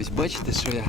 Ось бачите, що я,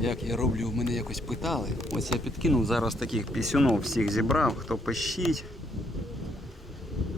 як я роблю, мене якось питали. Ось я підкинув зараз таких пісюнов всіх зібрав, хто пищить.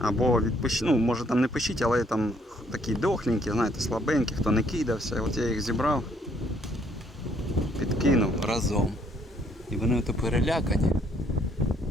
Або відпищить, ну може там не пищить, але там такі дохленькі, знаєте, слабенькі, хто не кидався. От я їх зібрав, підкинув разом. І вони ото перелякані,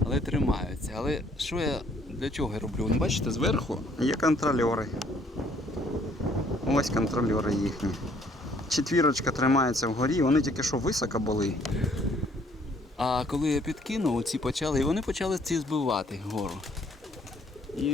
але тримаються. Але що я для чого я роблю? Ну, бачите, зверху є контрольори. Ось контрольори їхні. Четвірочка тримається вгорі, вони тільки що високо були. А коли я підкинув, ці почали, і вони почали ці збивати вгору. І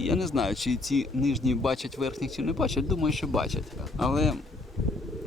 я не знаю, чи ці нижні бачать верхніх, чи не бачать, думаю, що бачать. Але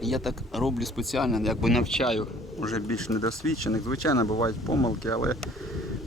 я так роблю спеціально, якби навчаю вже більш недосвідчених. Звичайно, бувають помилки, але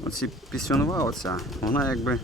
оці пісюнова оця, вона якби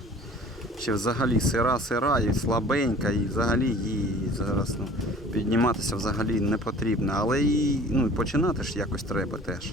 ще взагалі сира-сира і слабенька, і взагалі їй зараз ну, підніматися взагалі не потрібно. Але і ну, починати ж якось треба теж.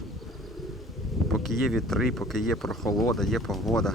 Поки є вітри, поки є прохолода, є погода.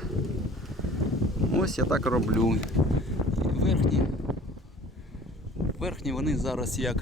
Ось я так роблю. Верхні. Верхні вони зараз як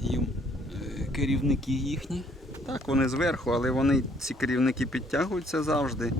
їм е, керівники їхні. Так, вони зверху, але вони, ці керівники підтягуються завжди.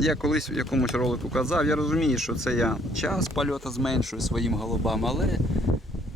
Я колись в якомусь ролику казав, я розумію, що це я час польоту зменшую своїм голубам, але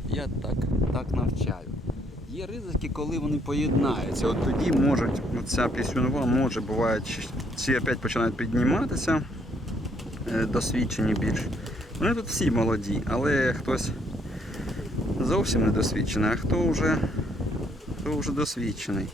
я так, так навчаю. Є ризики, коли вони поєднаються. От тоді можуть, ця пісюнова може буває, ці опять починають підніматися, е, досвідчені більш. Вони тут всі молоді, але хтось зовсім не досвідчений, а хто вже, хто вже досвідчений.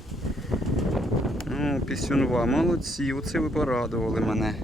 Ну, пісюнова, молодці, оце ви порадували мене.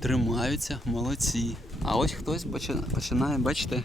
Тримаються, молодці. А ось хтось починає, бачите,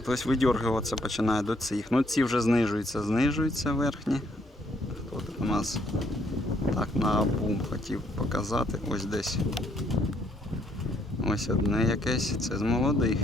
хтось видергуватися починає до цих. Ну ці вже знижуються, знижуються верхні. Хто тут у нас так на бум хотів показати. Ось десь. Ось одне якесь, це з молодих.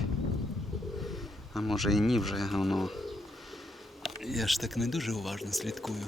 А може і ні вже воно. Я ж так не дуже уважно слідкую.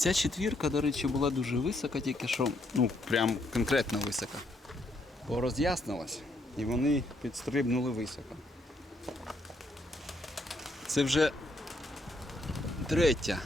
Ця четвірка, до речі, була дуже висока, тільки що, ну, прям конкретно висока. Бо роз'яснилось, і вони підстрибнули високо. Це вже третя.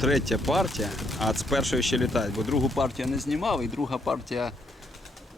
Третя партія, а з першої ще літають, бо другу партію не знімав, і друга партія,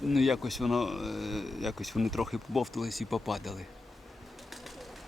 ну якось воно, е, якось вони трохи побовтались і попадали.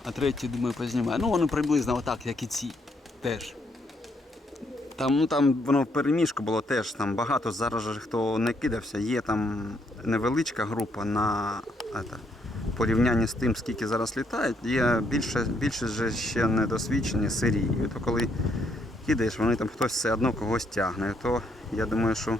А третю, думаю, познімаю. Ну, воно приблизно отак, як і ці теж. Там, ну, там воно в переміжку було теж там багато зараз же хто не кидався. Є там невеличка група на это, порівнянні з тим, скільки зараз літають, є більше, більше вже ще недосвідчені сирі. І то коли кидаєш, вони там хтось все одно когось тягне. То я думаю, що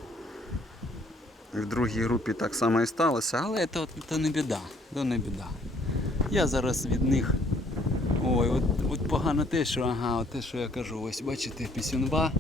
в другій групі так само і сталося, але то, то не біда, то не біда. Я зараз від них. Ой, от, от погано те, що ага, от те, що я кажу, ось бачите, пісюнва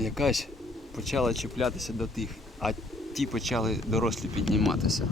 якась почала чіплятися до тих, а ті почали дорослі підніматися.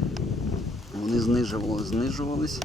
Вони знижували, знижувались,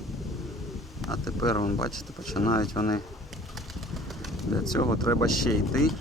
а тепер, вон, бачите, починають вони. Для цього треба ще йти.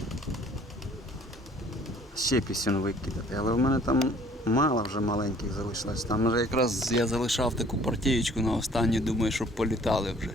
Ще пісюнви кидати, але в мене там мало вже маленьких залишилось. Там вже якраз я залишав таку партієчку на останню, думаю, щоб політали вже.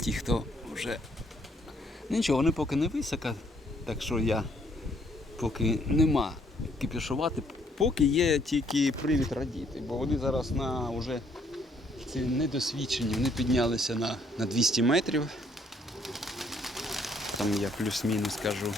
Ті, хто вже. Нічого, вони поки не високо, так що я поки нема кипішувати, поки є тільки привід радіти, бо вони зараз на вже ці недосвідчені, вони піднялися на, на 200 метрів. Там я плюс-мінус кажу.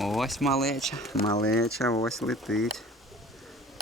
Ось малеча. Малеча ось летить.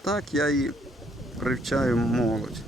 Так я і привчаю молодь.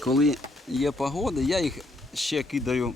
Коли є погода, я їх ще кидаю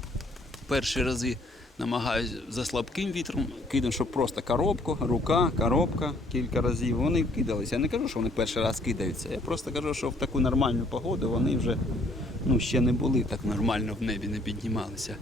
перші рази, намагаюся за слабким вітром, кидаю, щоб просто коробку, рука, коробка кілька разів. Вони кидалися. Я не кажу, що вони перший раз кидаються. Я просто кажу, що в таку нормальну погоду вони вже ну, ще не були так нормально в небі, не піднімалися.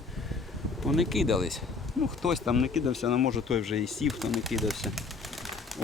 Вони кидались. Ну, хтось там не кидався, але може той вже і сів, хто не кидався.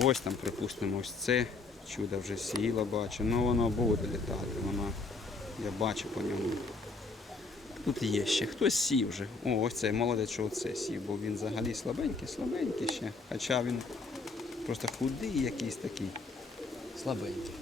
Ось там, припустимо, ось це чудо вже сіло, бачу. Ну воно буде літати, воно я бачу по ньому. Тут є ще, хтось сів вже. О, ось цей молодець, що оце сів, бо він взагалі слабенький, слабенький ще. Хоча він просто худий якийсь такий. Слабенький.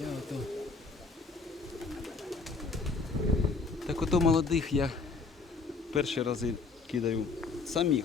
Я ото. Так ото молодих я перші рази кидаю самих.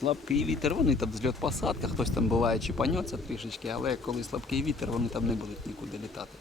Слабкий вітер, вони там зльот посадка, хтось там буває чіпанеться трішечки, але коли слабкий вітер, вони там не будуть нікуди літати.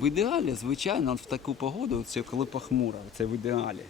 В ідеалі, звичайно, в таку погоду, це коли похмуро, це в ідеалі.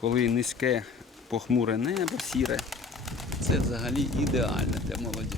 Коли низьке похмуре небо, сіре, це взагалі ідеально для молоді.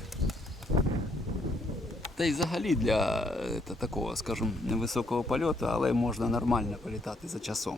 Та й взагалі для е, та- такого, скажімо, невисокого польоту, але можна нормально політати за часом.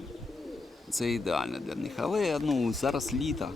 Це ідеально для них. Але ну, зараз літо,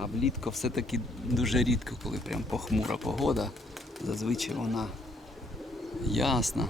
а влітку все-таки дуже рідко, коли прям похмура погода. Зазвичай вона ясна.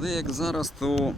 Але як зараз, то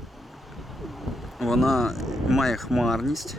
вона має хмарність,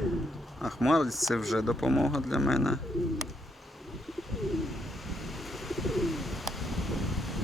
а хмарність це вже допомога для мене.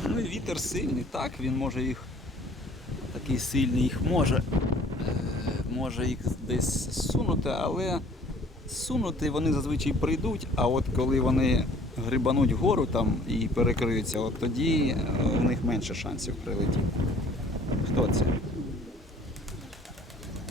Ну і вітер сильний, так, він може їх такий сильний їх може, е, може їх десь сунути, але сунути вони зазвичай прийдуть, а от коли вони грибануть вгору там і перекриються, от тоді е, у них менше шансів прилетіти. Хто це?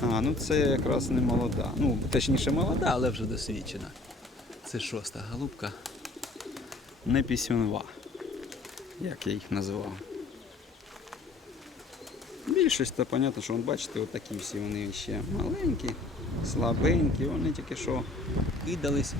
А, ну це якраз не молода. Ну, точніше молода, але вже досвідчена. Це шоста голубка. Не пісюнва, як я їх називав. Більшість, то понятно, що бачите, отакі всі вони ще маленькі, слабенькі, вони тільки що кидались.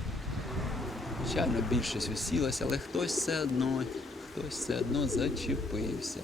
Звичайно, більшість усілась, але хтось все одно, хтось все одно зачепився.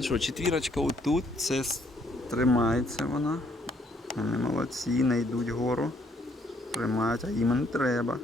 Що, четвірочка отут, це тримається вона. Вони молодці, не йдуть вгору. Тримають, а їм не треба.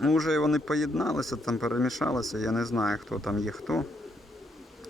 Ну, вже вони поєдналися, там перемішалися, я не знаю, хто там є хто.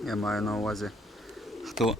Я маю на увазі. Хто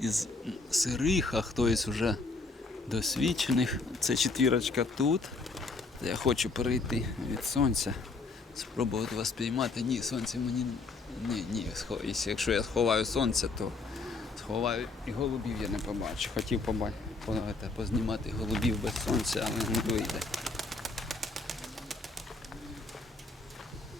із сирих, а хто із уже досвідчених. Це четвірочка тут. Я хочу перейти від сонця. Спробувати вас піймати. Ні, сонце мені. Ні, ні, якщо я сховаю сонце, то сховаю і голубів я не побачу. Хотів побачити, познімати голубів без сонця, але не вийде.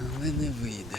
Але не вийде.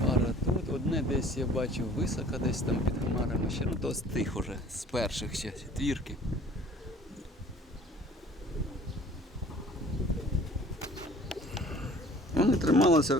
Пара тут, одне десь я бачу високо, десь там під хмарами ще, ну то з тих уже, з перших ще четвірки. Вони трималися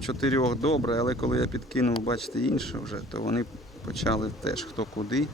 чотирьох добре, але коли я підкинув, бачите, інше вже, то вони почали теж хто куди,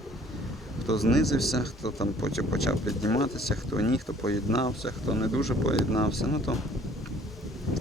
хто знизився, хто там потім почав підніматися, хто ні, хто поєднався, хто не дуже поєднався. Ну то,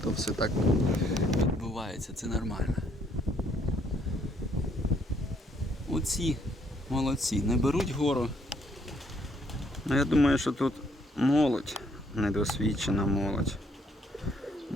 то все так відбувається, це нормально. Оці молодці, не беруть гору. Ну, я думаю, що тут молодь, недосвідчена молодь.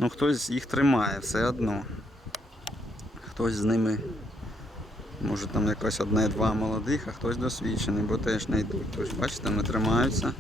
Ну хтось їх тримає все одно. Хтось з ними, може там якось одне-два молодих, а хтось досвідчений, бо теж не йдуть. Тож бачите, вони тримаються.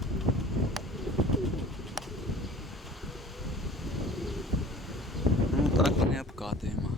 Ну так і обкатуємо.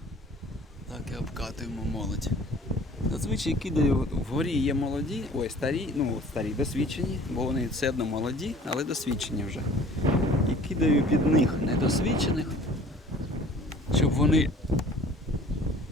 Так і обкатуємо молодь. Зазвичай кидаю вгорі є молоді, ой, старі, ну старі досвідчені, бо вони все одно молоді, але досвідчені вже. І кидаю під них недосвідчених, щоб вони.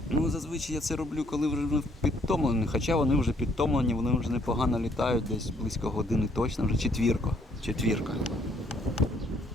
Ну, зазвичай я це роблю, коли вже підтомлені, хоча вони вже підтомлені, вони вже непогано літають, десь близько години точно, вже четвірка. Четвірка.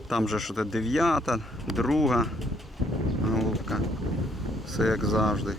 Там же що дев'ята, друга голубка. Все як завжди.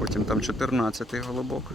Потім там 14-й голубок.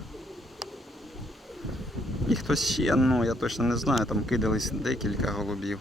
І хтось ще, ну я точно не знаю, там кидались декілька голубів.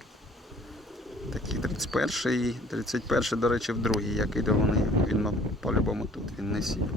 Такі 31-й, 31-й, до речі, в другій я кидав вони. Він по-любому тут, він не сів.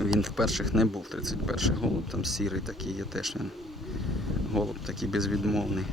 Він в перших не був, 31-й голуб, там сірий такий є теж він. Голуб такий безвідмовний.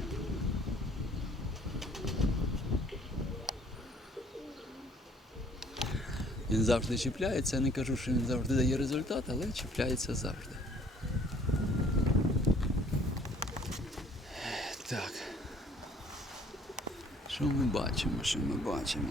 Він завжди чіпляється, я не кажу, що він завжди дає результат, але чіпляється завжди. Так. Що ми бачимо, що ми бачимо?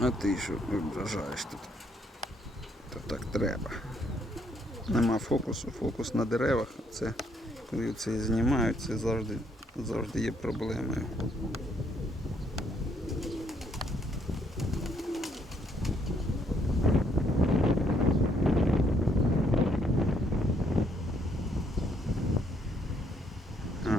А ти що вражаєш тут? То так треба. Нема фокусу, фокус на деревах. Це коли це знімають, це завжди, завжди є проблемою.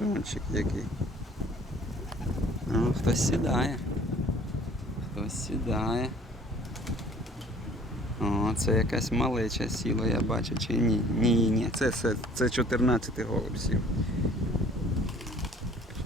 Красунчик який. Ну, хтось сідає. Хтось сідає. О, це якась малеча сіла, я бачу, чи ні? Ні, ні, це, це, це 14 голуб сів.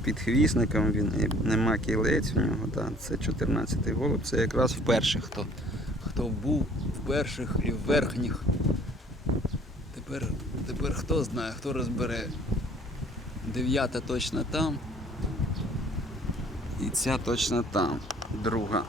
Під хвісником він і нема кілець в нього, так. Це 14 голуб, це якраз в перших, хто, хто був в перших і в верхніх. Тепер, тепер хто знає, хто розбере. Дев'ята точно там. І ця точно там. Друга.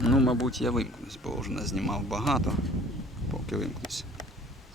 Ну, мабуть, я вимкнусь, бо вже назнімав багато, поки вимкнусь.